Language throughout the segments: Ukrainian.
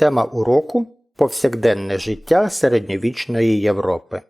Тема уроку повсякденне життя середньовічної Європи.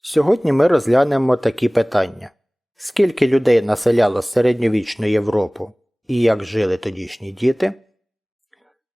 Сьогодні ми розглянемо такі питання: скільки людей населяло середньовічну Європу і як жили тодішні діти,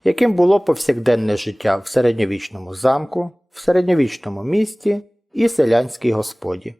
яким було повсякденне життя в середньовічному замку, в середньовічному місті і селянській господі.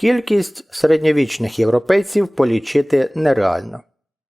Кількість середньовічних європейців полічити нереально.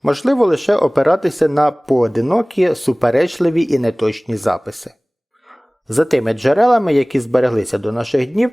Можливо лише опиратися на поодинокі суперечливі і неточні записи. За тими джерелами, які збереглися до наших днів,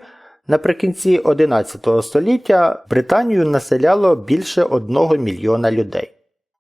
наприкінці 11 століття Британію населяло більше 1 мільйона людей.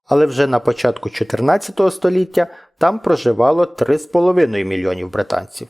Але вже на початку 14 століття там проживало 3,5 мільйонів британців.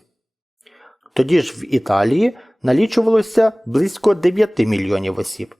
Тоді ж в Італії налічувалося близько 9 мільйонів осіб.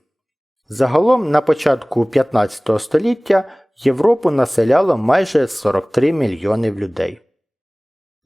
Загалом на початку 15 століття Європу населяло майже 43 мільйони людей.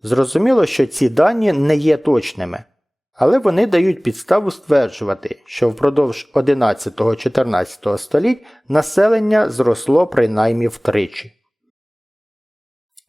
Зрозуміло, що ці дані не є точними, але вони дають підставу стверджувати, що впродовж 11-14 століть населення зросло принаймні втричі.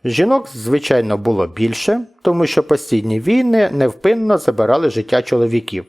Жінок, звичайно, було більше, тому що постійні війни невпинно забирали життя чоловіків.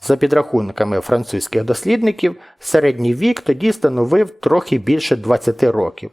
За підрахунками французьких дослідників, середній вік тоді становив трохи більше 20 років.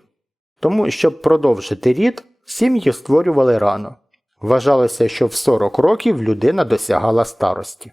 Тому, щоб продовжити рід, сім'ї створювали рано. Вважалося, що в 40 років людина досягала старості.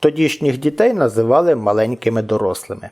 Тодішніх дітей називали маленькими дорослими.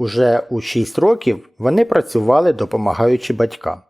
Уже у 6 років вони працювали допомагаючи батькам.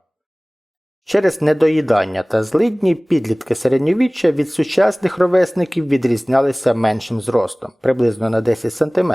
Через недоїдання та злидні підлітки середньовіччя від сучасних ровесників відрізнялися меншим зростом приблизно на 10 см,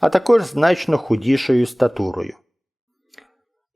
а також значно худішою статурою.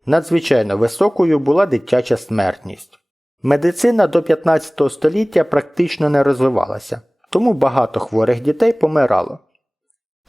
Надзвичайно високою була дитяча смертність. Медицина до 15 століття практично не розвивалася, тому багато хворих дітей помирало.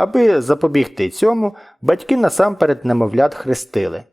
Аби запобігти цьому, батьки насамперед немовлят хрестили.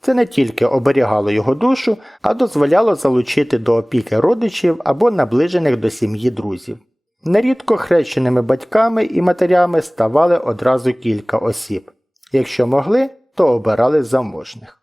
Це не тільки оберігало його душу, а дозволяло залучити до опіки родичів або наближених до сім'ї друзів. Нерідко хрещеними батьками і матерями ставали одразу кілька осіб. Якщо могли, то обирали заможних.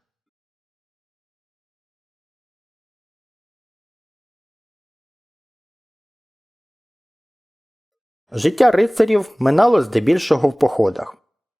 Життя рицарів минало здебільшого в походах.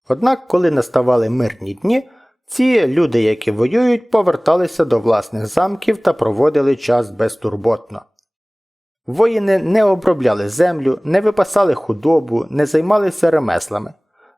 Однак, коли наставали мирні дні, ці люди, які воюють, поверталися до власних замків та проводили час безтурботно. Воїни не обробляли землю, не випасали худобу, не займалися ремеслами.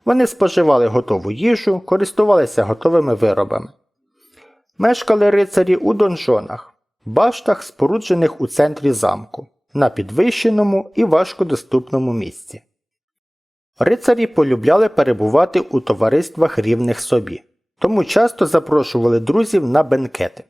Вони споживали готову їжу, користувалися готовими виробами. Мешкали рицарі у донжонах, баштах, споруджених у центрі замку на підвищеному і важкодоступному місці. Рицарі полюбляли перебувати у товариствах рівних собі, тому часто запрошували друзів на бенкети.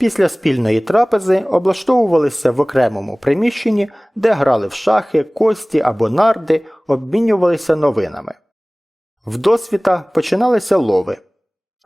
Після спільної трапези облаштовувалися в окремому приміщенні, де грали в шахи, кості або нарди, обмінювалися новинами. В досвіта починалися лови.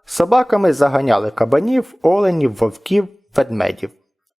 Собаками заганяли кабанів, оленів, вовків, ведмедів.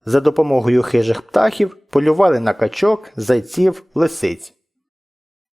За допомогою хижих птахів полювали на качок, зайців, лисиць.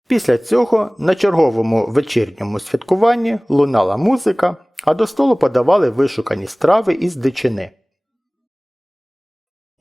Після цього на черговому вечірньому святкуванні лунала музика, а до столу подавали вишукані страви із дичини.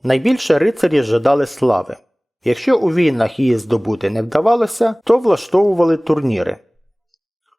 Найбільше рицарі жадали слави. Якщо у війнах її здобути не вдавалося, то влаштовували турніри.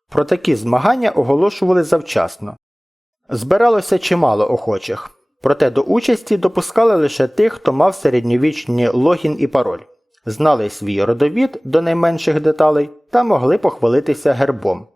Про такі змагання оголошували завчасно. Збиралося чимало охочих. Проте до участі допускали лише тих, хто мав середньовічні логін і пароль, знали свій родовід до найменших деталей та могли похвалитися гербом.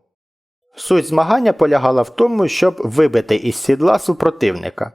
Суть змагання полягала в тому, щоб вибити із сідла супротивника.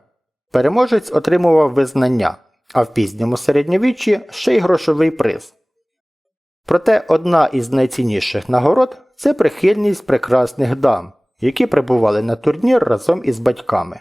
Переможець отримував визнання, а в пізньому середньовіччі ще й грошовий приз. Проте одна із найцінніших нагород це прихильність прекрасних дам, які прибували на турнір разом із батьками.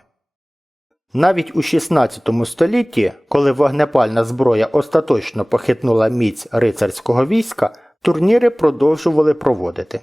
Навіть у 16 столітті, коли вогнепальна зброя остаточно похитнула міць рицарського війська, турніри продовжували проводити.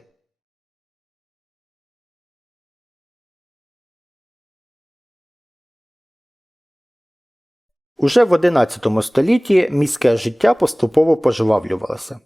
Уже в XI столітті міське життя поступово пожвавлювалося.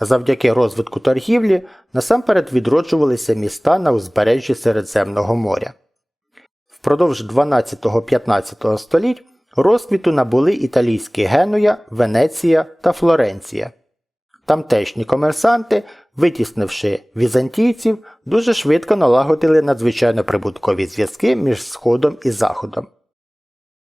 Завдяки розвитку торгівлі насамперед відроджувалися міста на узбережжі Середземного моря. Впродовж 12-15 століть розквіту набули італійські Генуя, Венеція та Флоренція. Тамтешні комерсанти, витіснивши візантійців, дуже швидко налагодили надзвичайно прибуткові зв'язки між Сходом і Заходом.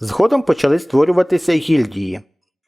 Згодом почали створюватися гільдії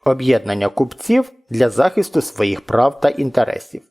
об'єднання купців для захисту своїх прав та інтересів.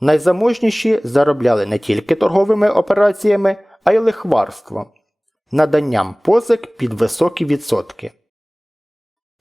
Найзаможніші заробляли не тільки торговими операціями, а й лихварством, наданням позик під високі відсотки.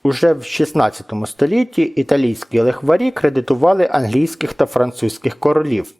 Уже в 16 столітті італійські лихварі кредитували англійських та французьких королів.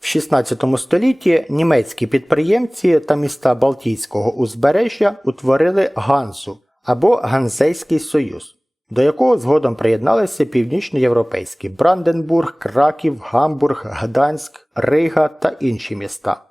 В 16 столітті німецькі підприємці та міста Балтійського узбережжя утворили Ганзу або Ганзейський Союз, до якого згодом приєдналися північноєвропейські Бранденбург, Краків, Гамбург, Гданськ, Рига та інші міста.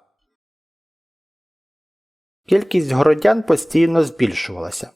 Кількість городян постійно збільшувалася.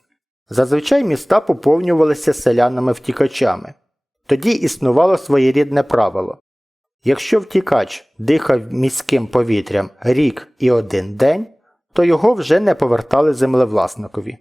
Зазвичай міста поповнювалися селянами-втікачами. Тоді існувало своєрідне правило якщо втікач дихав міським повітрям рік і один день, то його вже не повертали землевласникові.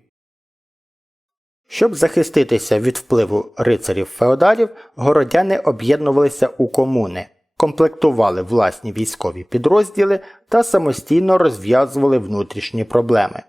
Щоб захиститися від впливу рицарів феодалів, городяни об'єднувалися у комуни, комплектували власні військові підрозділи та самостійно розв'язували внутрішні проблеми.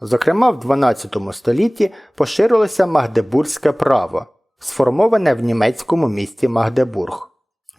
Зокрема, в 12 столітті поширилося Магдебурзьке право, сформоване в німецькому місті Магдебург.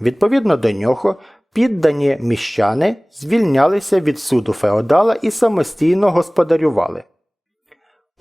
Відповідно до нього, піддані міщани звільнялися від суду феодала і самостійно господарювали.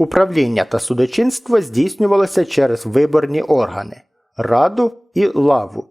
Управління та судочинство здійснювалося через виборні органи раду і лаву.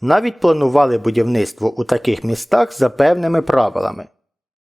Навіть планували будівництво у таких містах за певними правилами.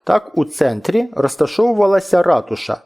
Так у центрі розташовувалася ратуша,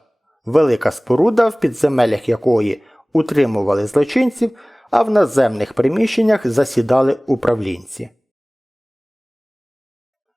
велика споруда, в підземеллях якої утримували злочинців, а в наземних приміщеннях засідали управлінці.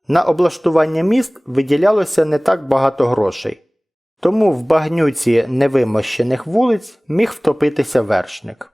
На облаштування міст виділялося не так багато грошей. Тому в багнюці невимощених вулиць міг втопитися вершник.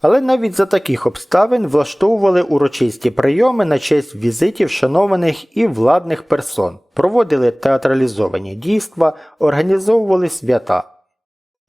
Але навіть за таких обставин влаштовували урочисті прийоми на честь візитів шанованих і владних персон, проводили театралізовані дійства, організовували свята.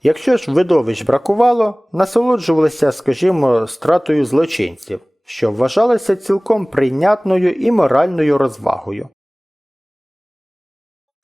Якщо ж видовищ бракувало, насолоджувалися, скажімо, стратою злочинців, що вважалося цілком прийнятною і моральною розвагою.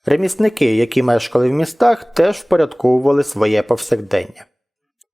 Ремісники, які мешкали в містах, теж впорядковували своє повсякдення.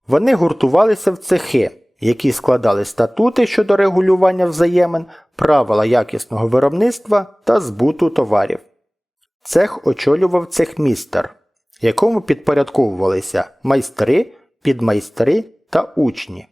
Вони гуртувалися в цехи, які складали статути щодо регулювання взаємин, правила якісного виробництва та збуту товарів. Цех очолював цехмістер, якому підпорядковувалися майстри, підмайстри та учні.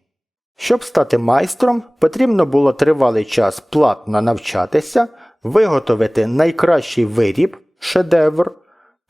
Щоб стати майстром, потрібно було тривалий час платно навчатися, виготовити найкращий виріб шедевр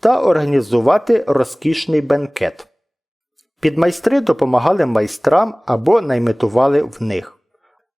та організувати розкішний бенкет. Підмайстри допомагали майстрам або наймитували в них.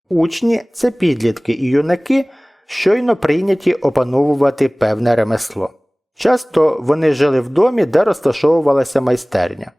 Учні це підлітки і юнаки, щойно прийняті опановувати певне ремесло. Часто вони жили в домі, де розташовувалася майстерня.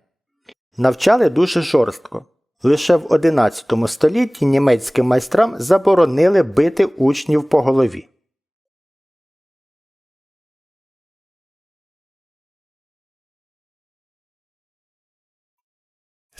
Навчали дуже жорстко. Лише в 11 столітті німецьким майстрам заборонили бити учнів по голові.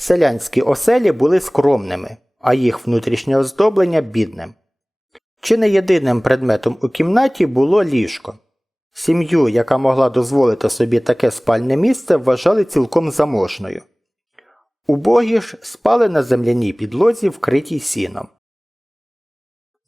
Селянські оселі були скромними, а їх внутрішнє оздоблення бідним. Чи не єдиним предметом у кімнаті було ліжко. Сім'ю, яка могла дозволити собі таке спальне місце, вважали цілком заможною. Убогі ж спали на земляній підлозі, вкритій сіном.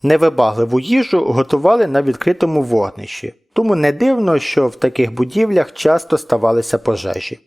Невибагливу їжу готували на відкритому вогнищі, тому не дивно, що в таких будівлях часто ставалися пожежі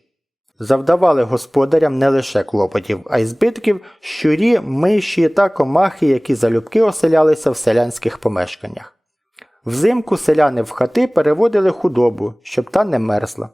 завдавали господарям не лише клопотів, а й збитків щурі, миші та комахи, які залюбки оселялися в селянських помешканнях. Взимку селяни в хати переводили худобу, щоб та не мерзла.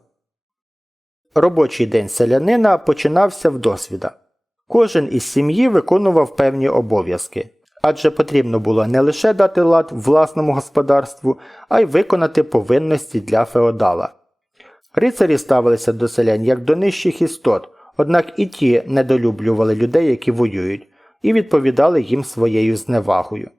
Робочий день селянина починався в досвіда. Кожен із сім'ї виконував певні обов'язки, адже потрібно було не лише дати лад власному господарству, а й виконати повинності для феодала. Рицарі ставилися до селян як до нижчих істот, однак і ті недолюблювали людей, які воюють, і відповідали їм своєю зневагою.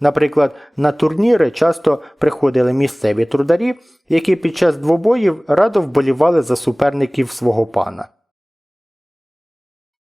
Наприклад, на турніри часто приходили місцеві трударі, які під час двобоїв радо вболівали за суперників свого пана.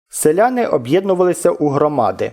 Селяни об'єднувалися у громади,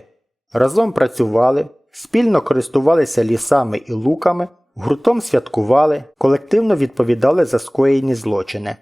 разом працювали, спільно користувалися лісами і луками, гуртом святкували, колективно відповідали за скоєні злочини.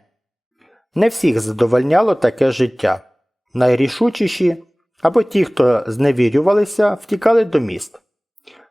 Не всіх задовольняло таке життя. Найрішучіші або ті, хто зневірювалися, втікали до міст.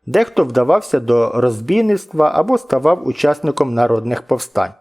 Дехто вдавався до розбійництва або ставав учасником народних повстань.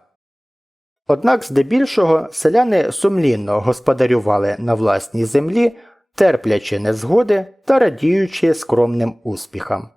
Однак здебільшого селяни сумлінно господарювали на власній землі, терплячи незгоди та радіючи скромним успіхам.